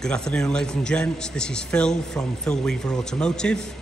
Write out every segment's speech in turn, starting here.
Good afternoon, ladies and gents. This is Phil from Phil Weaver Automotive,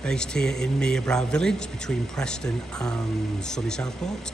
based here in Merebrow Village between Preston and sunny Southport.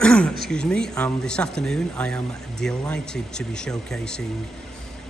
Excuse me. And this afternoon, I am delighted to be showcasing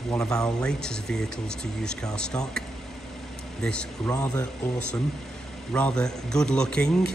one of our latest vehicles to used car stock. This rather awesome, rather good looking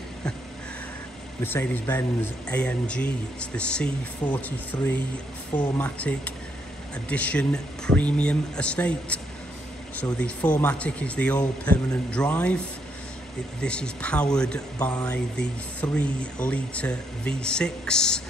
Mercedes-Benz AMG. It's the C43 4MATIC Edition Premium Estate. So the 4MATIC is the all permanent drive. It, this is powered by the 3 litre V6,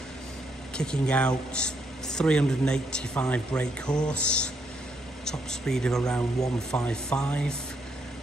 kicking out 385 brake horse, top speed of around 155,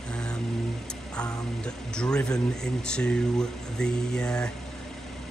um, and driven into the uh,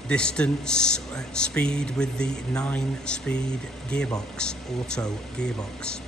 distance uh, speed with the 9 speed gearbox, auto gearbox.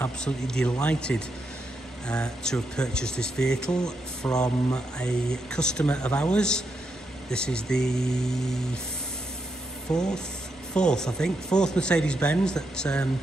Absolutely delighted uh, to have purchased this vehicle from a customer of ours. This is the fourth, fourth I think, fourth Mercedes-Benz that um,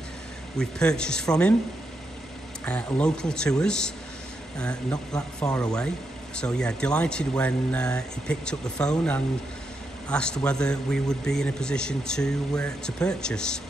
we've purchased from him, uh, local to us, uh, not that far away. So yeah, delighted when uh, he picked up the phone and asked whether we would be in a position to uh, to purchase.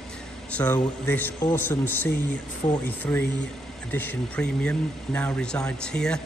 So this awesome C43 edition premium now resides here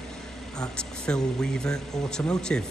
at Phil Weaver Automotive.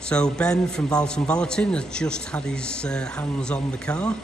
So Ben from Valton Valentin has just had his uh, hands on the car,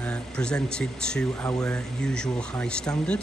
uh, presented to our usual high standard.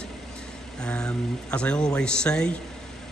Um, as I always say,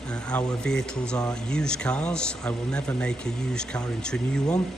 uh, our vehicles are used cars. I will never make a used car into a new one,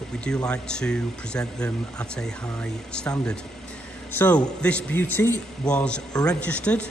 but we do like to present them at a high standard. So this beauty was registered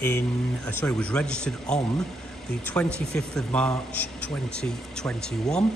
in, uh, sorry, was registered on the 25th of March 2021.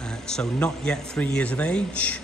Uh, so not yet three years of age.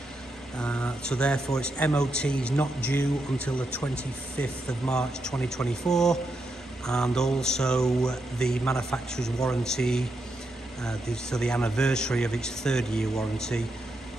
Uh, so therefore its MOT is not due until the 25th of March 2024 and also the manufacturer's warranty, uh, so the anniversary of its third year warranty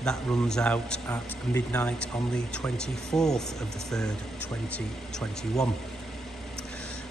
that runs out at midnight on the 24th of the 3rd 2021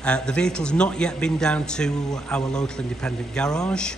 uh, the vehicle's not yet been down to our local independent garage.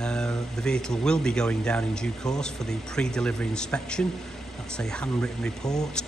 Uh, the vehicle will be going down in due course for the pre-delivery inspection. That's a handwritten report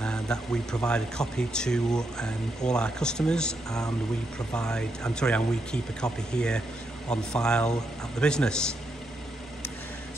uh, that we provide a copy to um, all our customers and we provide I'm sorry and we keep a copy here on file at the business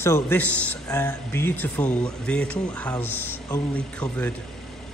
so this uh, beautiful vehicle has only covered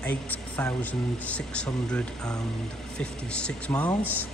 8,656 miles.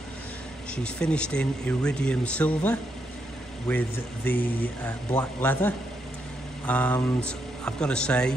She's finished in iridium silver with the uh, black leather and I've got to say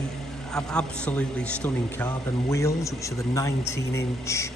absolutely stunning car. Wheels which are the 19 inch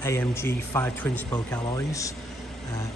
AMG 5 twin spoke alloys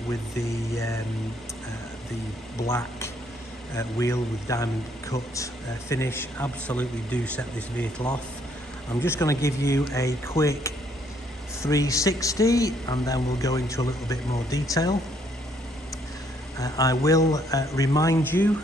with the, um, uh, the black uh, wheel with diamond cut uh, finish. Absolutely do set this vehicle off. I'm just going to give you a quick 360 and then we'll go into a little bit more detail. Uh, I will uh, remind you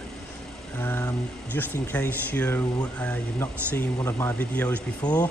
um, just in case you uh, you've not seen one of my videos before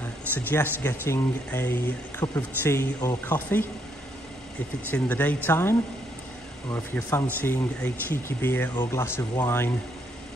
uh, suggest getting a cup of tea or coffee if it's in the daytime or if you're fancying a cheeky beer or glass of wine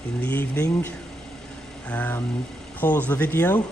in the evening um, pause the video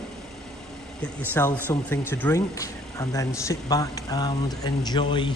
get yourself something to drink and then sit back and enjoy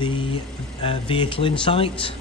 the uh, vehicle insight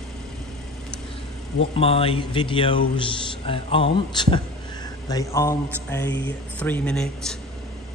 what my videos uh, aren't they aren't a three minute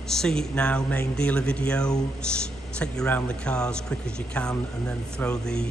see it now main dealer videos take you around the car as quick as you can and then throw the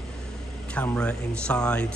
camera inside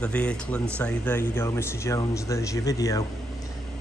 the vehicle and say, there you go, Mr. Jones, there's your video.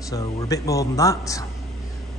So we're a bit more than that.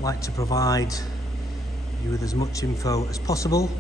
like to provide you with as much info as possible.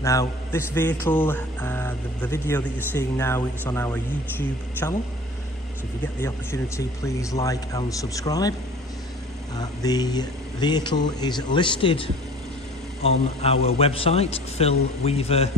Now, this vehicle, uh, the, the video that you're seeing now is on our YouTube channel. So if you get the opportunity, please like and subscribe. Uh, the vehicle is listed on our website, Phil Weaver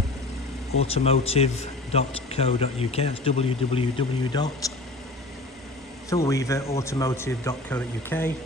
Automotive www.philweaverautomotive.co.uk. That's www.philweaverautomotive.co.uk.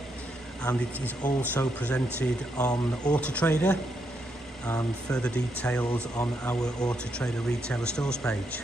and it is also presented on Auto Trader and further details on our Autotrader retailer stores page.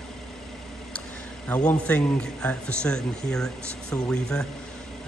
Now one thing uh, for certain here at Phil Weaver,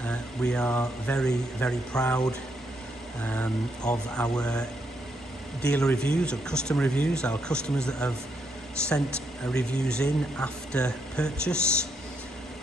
uh, we are very very proud um, of our dealer reviews or customer reviews, our customers that have sent reviews in after purchase.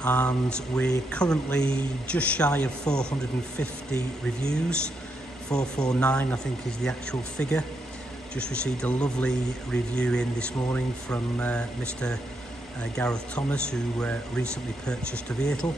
And we're currently just shy of 450 reviews. 449 I think is the actual figure. Just received a lovely review in this morning from uh, Mr uh, Gareth Thomas who uh, recently purchased a vehicle.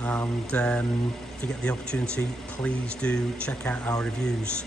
And um, if you get the opportunity please do check out our reviews.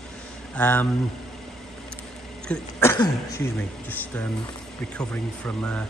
Um, excuse me just um, recovering from uh,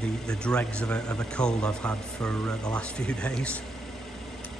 the, the dregs of a, of a cold I've had for uh, the last few days.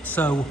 So,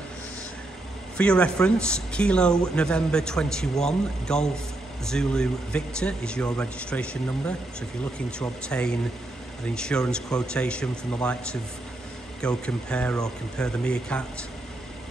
for your reference, Kilo November 21 Golf Zulu Victor is your registration number. So if you're looking to obtain an insurance quotation from the likes of Go Compare or Compare the Meerkat,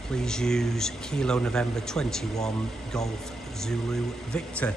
please use Kilo November 21 Golf Zulu Victor.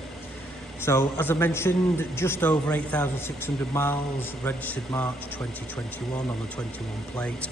So as I mentioned, just over 8,600 miles, registered March 2021 on the 21 plate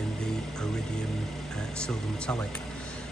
in the Iridium uh, Silver Metallic.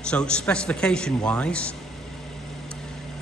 So specification wise,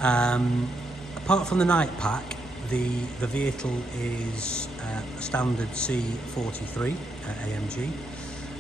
um, apart from the night pack, the, the vehicle is uh, standard C43 uh, AMG,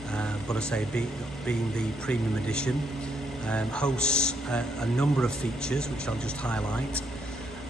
uh, but I say be, being the premium edition, um, hosts uh, a number of features which I'll just highlight.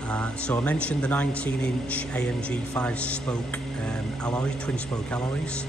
Uh, so I mentioned the 19 inch AMG 5 spoke um, alloys, twin spoke alloys,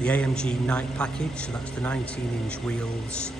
the AMG night package, so that's the 19 inch wheels,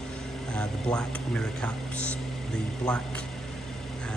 uh, the black mirror caps, the black uh,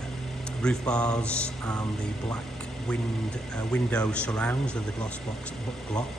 roof bars and the black wind uh, window surrounds of the gloss box block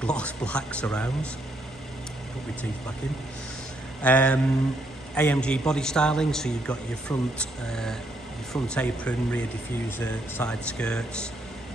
gloss black surrounds. Put my teeth back in. Um, AMG body styling, so you've got your front uh, front apron, rear diffuser, side skirts,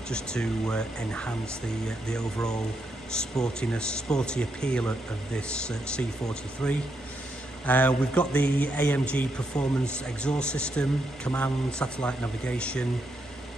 just to uh, enhance the uh, the overall sportiness, sporty appeal of, of this uh, C43. Uh, we've got the AMG Performance exhaust system, COMAND, satellite navigation,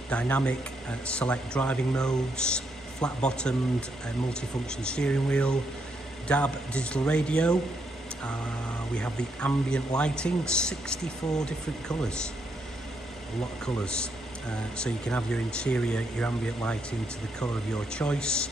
dynamic uh, select driving modes, flat-bottomed uh, multifunction steering wheel, DAB digital radio. Uh, we have the ambient lighting, 64 different colours a lot of colours. Uh, so you can have your interior, your ambient lighting to the colour of your choice.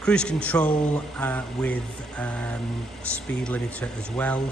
Cruise control uh, with um, speed limiter as well.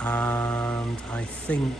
And I think,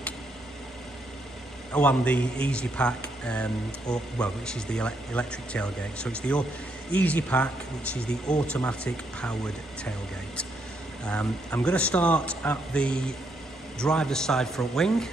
oh, and the Easy Pack, um, or, well, which is the ele electric tailgate. So it's the Easy Pack, which is the automatic powered tailgate. Um, I'm going to start at the driver's side front wing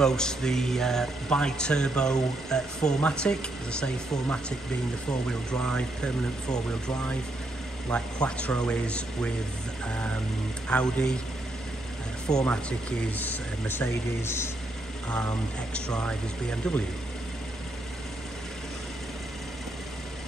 boasts the uh, bi-turbo uh, 4MATIC, as I say 4MATIC being the four-wheel drive, permanent four-wheel drive, like Quattro is with um, Audi, uh, 4MATIC is uh, Mercedes, and xDrive is BMW.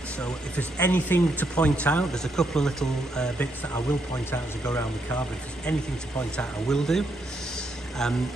So if there's anything to point out, there's a couple of little uh, bits that I will point out as I go around the car, but if there's anything to point out, I will do. Um,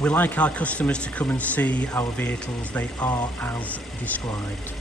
we like our customers to come and see our vehicles. They are as described.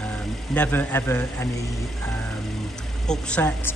Um, never ever any um, upset.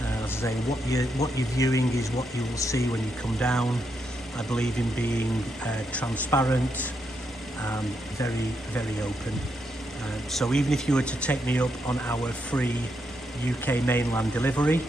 Uh, as I say, what you what you're viewing is what you will see when you come down. I believe in being uh, transparent and very very open. Uh, so even if you were to take me up on our free UK mainland delivery,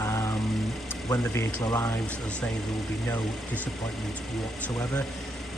um, when the vehicle arrives, as I say, there will be no disappointment whatsoever.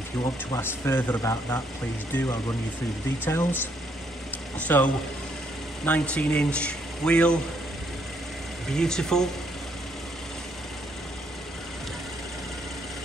If you want to ask further about that, please do. I'll run you through the details. So, 19 inch wheel, beautiful.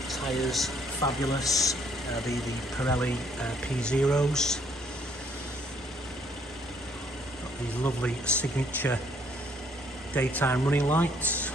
Tyres, fabulous. Uh, the, the Pirelli uh, P0s. Got these lovely signature daytime running lights.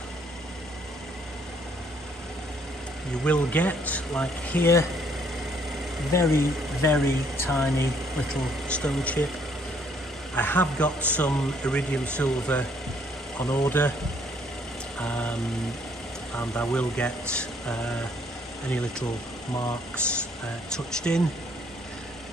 You will get, like here, very, very tiny little stone chip. I have got some iridium silver on order. Um, and I will get uh, any little marks uh, touched in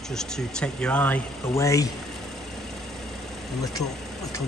just to take your eye away little little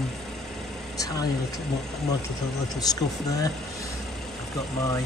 tiny little little, little scuff there. I've got my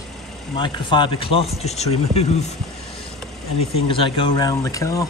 microfiber cloth just to remove anything as I go around the car.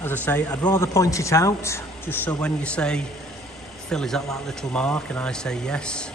As I say I'd rather point it out just so when you say Phil is that that little mark? and I say yes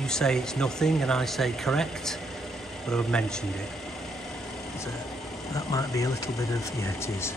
you say it's nothing and I say correct but I've mentioned it. So that might be a little bit of yeah it is.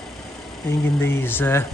Being in these uh,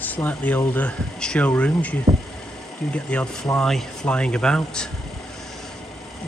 slightly older showrooms you you get the odd fly flying about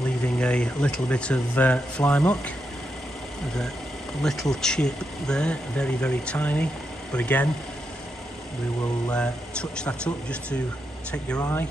leaving a little bit of uh, fly muck there's a little chip there very very tiny. But again we will uh, touch that up just to take your eye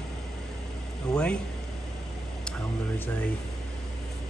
away. And there is a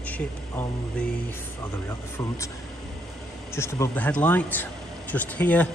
chip on the oh there we are the front just above the headlight just here.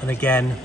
And again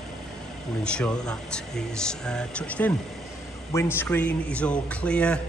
we'll ensure that that is uh, touched in windscreen is all clear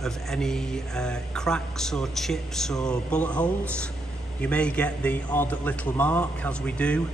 of any uh, cracks or chips or bullet holes you may get the odd little mark as we do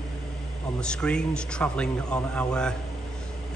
on the screens travelling on our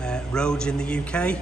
uh, roads in the UK.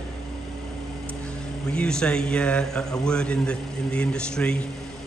We use a, uh, a word in the in the industry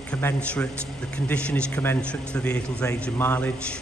commensurate. The condition is commensurate to the vehicle's age and mileage.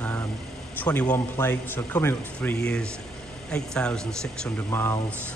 Um, 21 plate, so coming up to three years, 8,600 miles.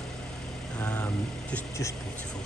Um, just just beautiful.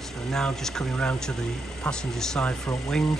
So now just coming around to the passenger side front wing.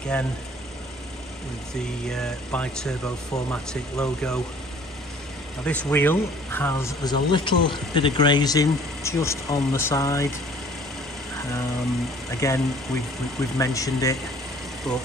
Again, with the uh, bi-turbo 4MATIC logo. Now this wheel has there's a little bit of grazing just on the side. Um, again, we've, we've mentioned it, but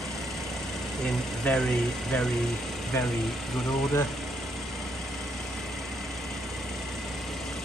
in very, very, very good order.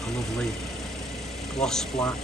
A lovely gloss black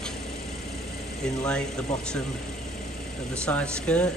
inlay at the bottom of the side skirt.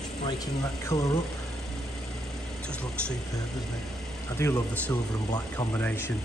Just breaking that colour up. It does look superb, doesn't it? I do love the silver and black combination.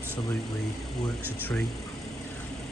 Absolutely works a treat.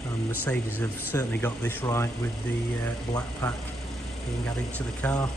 And Mercedes have certainly got this right with the uh, black pack being added to the car.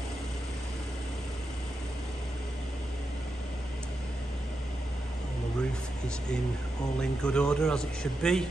All the roof is in all in good order as it should be.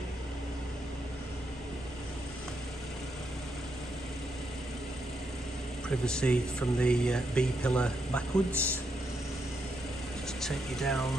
privacy from the uh, B pillar backwards. Just take you down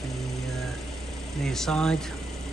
the uh, near side.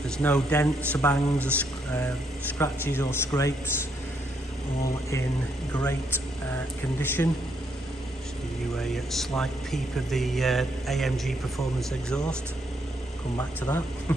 There's no dents or bangs or uh, scratches or scrapes. All in great uh, condition. Just give you a slight peep of the uh, AMG Performance exhaust. Come back to that.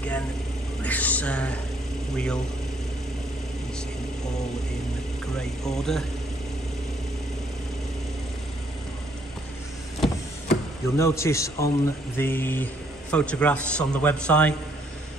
Again, this uh, wheel is in all in great order. You'll notice on the photographs on the website,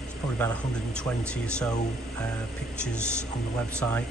It's probably about 120 or so uh, pictures on the website,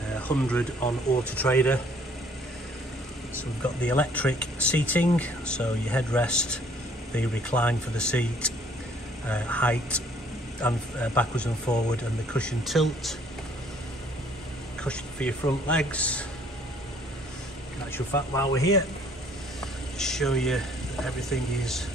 uh, 100 on Auto Trader. So we've got the electric seating, so your headrest, the recline for the seat, uh, height and uh, backwards and forward and the cushion tilt cushion for your front legs. In actual fact, while we're here, show you that everything is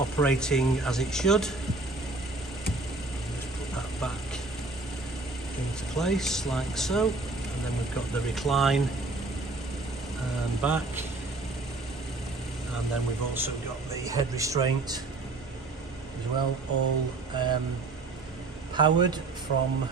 operating as it should. Put that back into place like so. And then we've got the recline and back. And then we've also got the head restraint as well, all um, powered from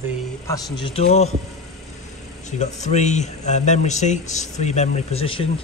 the passenger's door. So you've got three uh, memory seats, three memory positioned,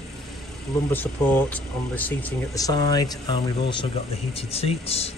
lumbar support on the seating at the side, and we've also got the heated seats.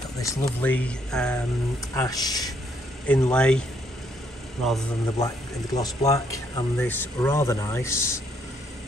Got this lovely um, ash inlay rather than the black, the gloss black, and this rather nice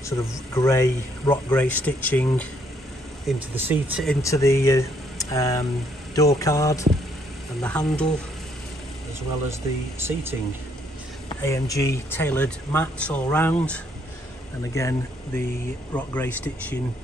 sort of grey, rock grey stitching into the seat, into the uh, um, door card and the handle as well as the seating. AMG tailored mats all round and again the rock grey stitching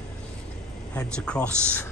heads across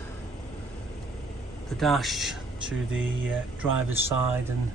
the dash to the uh, driver's side and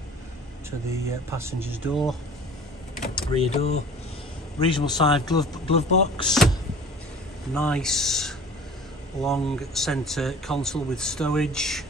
to the uh, passenger's door rear door. Reasonable size glove glove box. Nice long center console with stowage.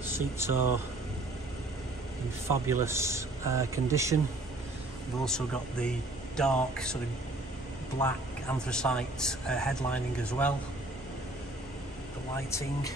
Seats are in fabulous uh, condition. We've also got the dark sort of black anthracite uh, headlining as well. The lighting.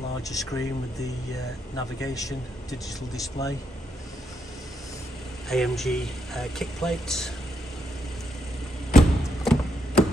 Larger screen with the uh, navigation digital display. AMG uh, kick plates.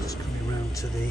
Just coming around to the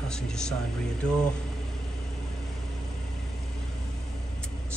passenger side rear door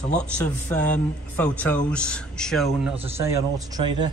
so lots of um, photos shown as I say on Autotrader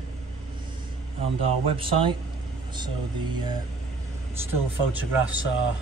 and our website. So the uh, still photographs are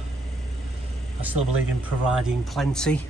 I still believe in providing plenty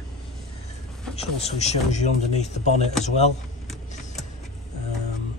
which also shows you underneath the bonnet as well. Um,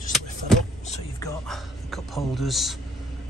just lift that up so you've got the cup holders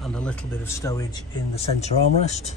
and a little bit of stowage in the centre armrest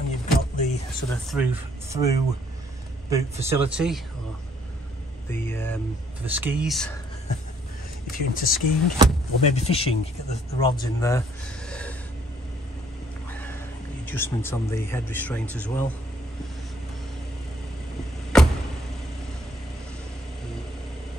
and you've got the sort of through through boot facility or the um, for the skis. If you're into skiing or maybe fishing get the, the rods in there. The adjustments on the head restraint as well.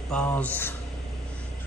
Bars so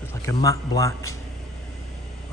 it's like a matte black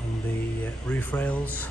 on the uh, roof rails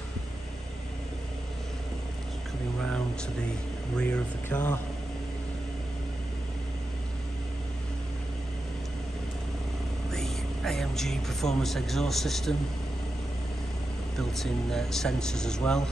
Coming round to the rear of the car. The AMG performance exhaust system built-in uh, sensors as well.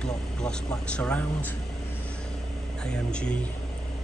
The gloss black surround. AMG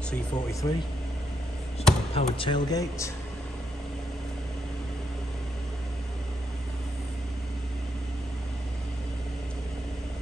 C43 so powered tailgate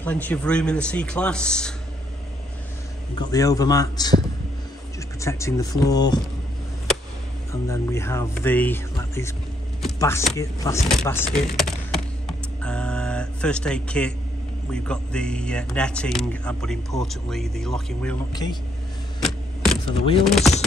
plenty of room in the C-Class we've got the overmat just protecting the floor. And then we have the like this basket plastic basket. Uh, first aid kit we've got the uh, netting uh, but importantly the locking wheel nut key. For the wheels.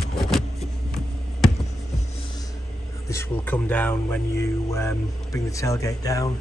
This will come down when you um, bring the tailgate down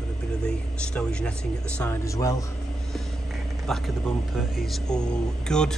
with a bit of the stowage netting at the side as well. Back of the bumper is all good.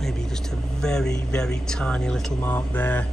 Maybe just a very very tiny little mark there.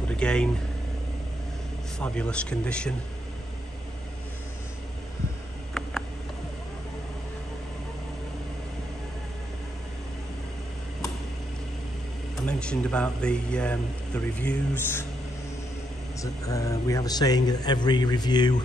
But again fabulous condition. I mentioned about the um, the reviews uh, we have a saying that every review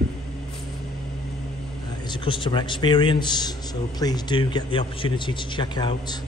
uh, is a customer experience so please do get the opportunity to check out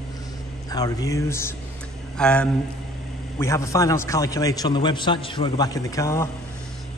our reviews. Um, we have a finance calculator on the website just before I go back in the car.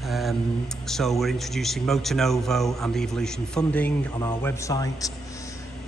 Um, so we're introducing Motonovo and Evolution funding on our website.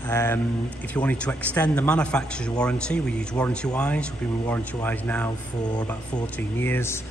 Um, if you wanted to extend the manufacturer's warranty, we use Warranty Wise. We've been with Warranty Wise now for about 14 years.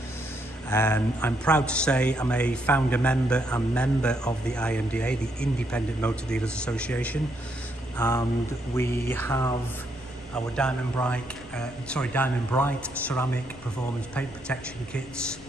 Um, I'm proud to say I'm a founder member and member of the IMDA, the Independent Motor Dealers Association. And we have our Diamondbrite, uh, sorry, Diamondbrite ceramic performance paint protection kits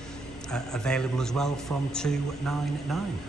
uh, available as well from 299.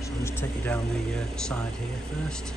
So I'll just take you down the uh, side here first.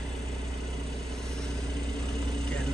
Again,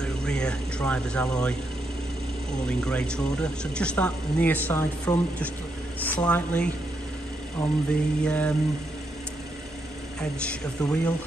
the rear driver's alloy all in great order. So just that near side front, just slightly on the um, edge of the wheel.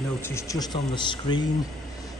Notice just on the screen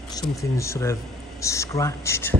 something sort of scratched.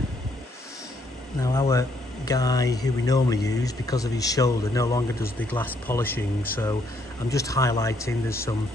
Now our guy who we normally use because of his shoulder no longer does the glass polishing so I'm just highlighting there's some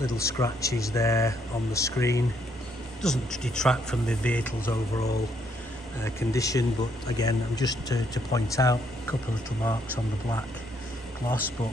little scratches there on the screen. Doesn't detract from the vehicle's overall uh, condition but again I'm just to, to point out a couple of little marks on the black gloss but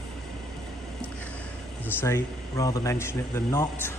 as I say rather mention it than not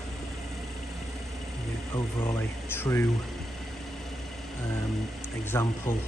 overall a true um, example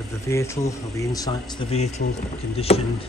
of the vehicle or the inside to the vehicle conditioned.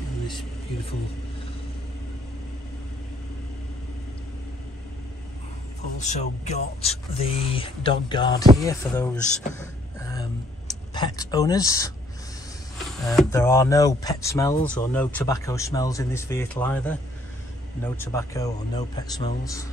And this beautiful also got the dog guard here for those um, pet owners. Uh, there are no pet smells or no tobacco smells in this vehicle either. No tobacco or no pet smells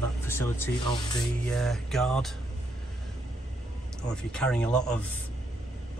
that facility of the uh, guard or if you're carrying a lot of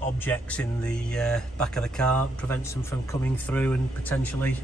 objects in the uh, back of the car prevents them from coming through and potentially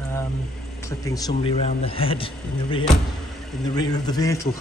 um, clipping somebody around the head in the rear in the rear of the vehicle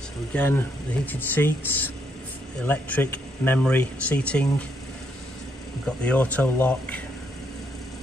so again the heated seats electric memory seating. We've got the auto lock,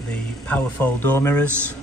the powerful door mirrors,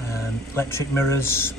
um, electric mirrors,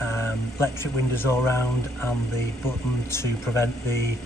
um, electric windows all round and the button to prevent the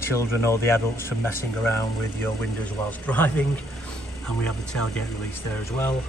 children or the adults from messing around with your windows whilst driving. And we have the tailgate release there as well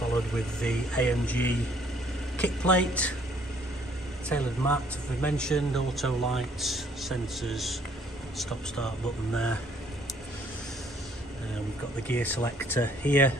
followed with the AMG kick plate tailored mat we mentioned, auto lights, sensors, stop start button there. Uh, we've got the gear selector here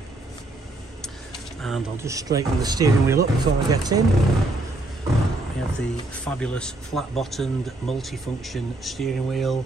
and I'll just straighten the steering wheel up before I get in. We have the fabulous flat bottomed multi-function steering wheel,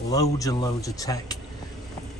loads and loads of tech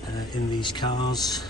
uh, in these cars.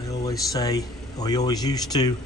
I always say, or I always used to,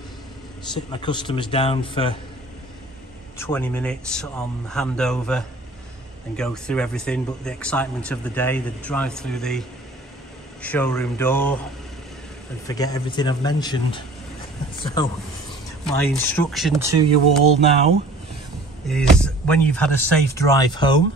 sit my customers down for 20 minutes on handover and go through everything but the excitement of the day the drive through the showroom door and forget everything I've mentioned. So my instruction to you all now is when you've had a safe drive home.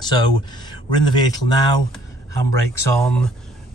So we're in the vehicle now handbrakes on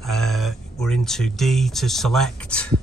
uh, we're into D to select.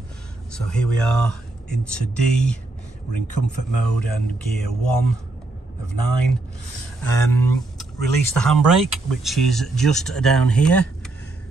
So here we are into D. We're in comfort mode and gear one of nine. Um, release the handbrake, which is just down here.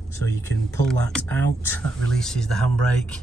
So you can pull that out, that releases the handbrake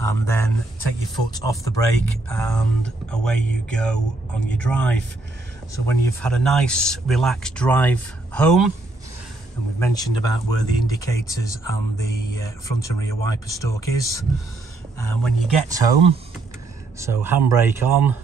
and then take your foot off the brake and away you go on your drive. So when you've had a nice relaxed drive home, and we've mentioned about where the indicators and the uh, front and rear wiper stalk is, and when you get home, so handbrake on,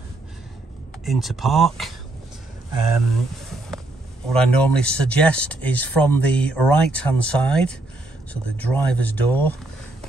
into park. Um, what I normally suggest is from the right hand side, so the driver's door,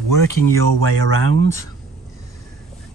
working your way around.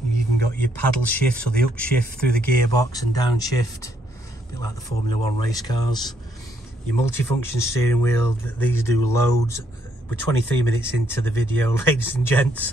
You even got your paddle shift, so the upshift through the gearbox and downshift, a bit like the Formula One race cars. Your multifunction steering wheel, these do loads. We're 23 minutes into the video, ladies and gents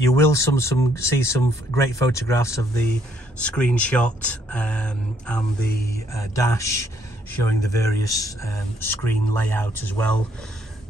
you will some some see some great photographs of the screenshot um, and the uh, dash showing the various um, screen layout as well.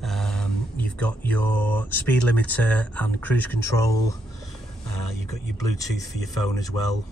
Um, you've got your speed limiter and cruise control. Uh, you've got your Bluetooth for your phone as well.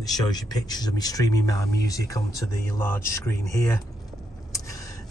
It shows you pictures of me streaming my music onto the large screen here.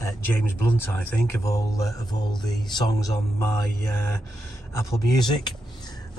Uh, James Blunt I think of all uh, of all the songs on my uh, Apple Music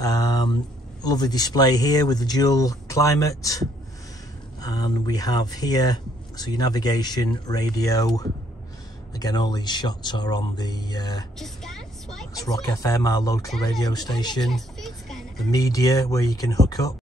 um, lovely display here with the dual climate. And we have here so your navigation radio. Again all these shots are on the uh, that's Rock FM our local radio station. the media where you can hook up